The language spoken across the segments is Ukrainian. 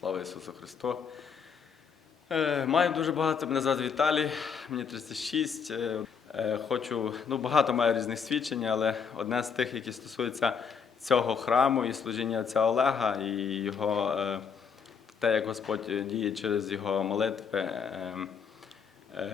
Слава Ісусу Христу. Е, Маю дуже багато. Мене звати Віталій, мені 36. Е, е, Хочу, ну багато маю різних свідчень, але одне з тих, які стосується цього храму і служіння отця Олега, і його те, як Господь діє через його молитви,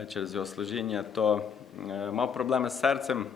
через його служіння, то мав проблеми з серцем.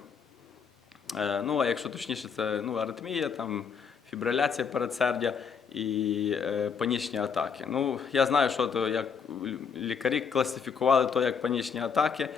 Ну, а якщо точніше, це ну, аритмія, там, фібриляція передсердя і е, панічні атаки. Ну, я знаю, що то як лікарі класифікували то як панічні атаки,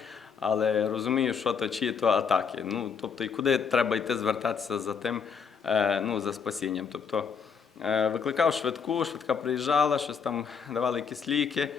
але розумію, що то чиї то атаки. Ну, тобто, і куди треба йти звертатися за тим, е, ну, за спасінням. Тобто, е, викликав швидку, швидка приїжджала, щось там давали якісь ліки.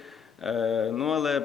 Ну, але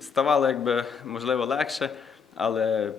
ставало якби можливо легше, але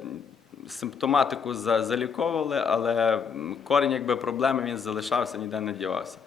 симптоматику заліковували, але корінь якби проблеми він залишався, ніде не дівався.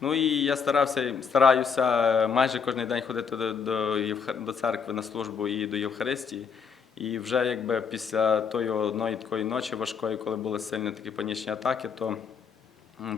Ну і я старався, стараюся е, майже кожен день ходити до, до, до церкви на службу і до Євхаристії. І вже якби після тої одної такої ночі важкої, коли були сильні такі панічні атаки, то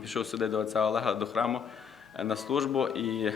пішов сюди до отця Олега до храму е, на службу і е,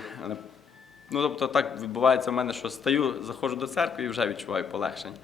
Ну, тобто так відбувається в мене, що стаю, заходжу до церкви і вже відчуваю полегшення.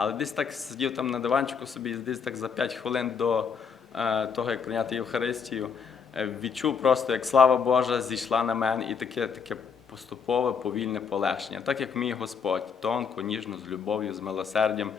Але десь так сидів там на диванчику собі, десь так за 5 хвилин до е, того, як прийняти Євхаристію, е, відчув просто, як слава Божа зійшла на мене і таке, таке поступове, повільне полегшення. Так як мій Господь, тонко, ніжно, з любов'ю, з милосердям,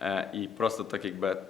е, і просто так, якби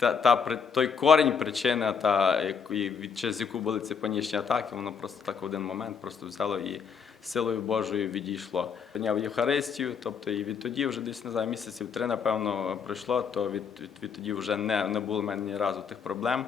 та, та, той корінь, причина, та, від- через яку були ці панічні атаки, воно просто так в один момент просто взяло і силою Божою відійшло. Прийняв Євхаристію, тобто і відтоді вже десь не знаю, місяців три, напевно, пройшло, то від, від, відтоді вже не, не було в мене ні разу тих проблем.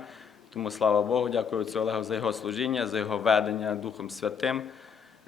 Тому слава Богу, дякую отцю Олегу за його служіння, за його ведення Духом Святим,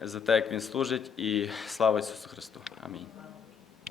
за те, як він служить, і слава Ісусу Христу. Амінь.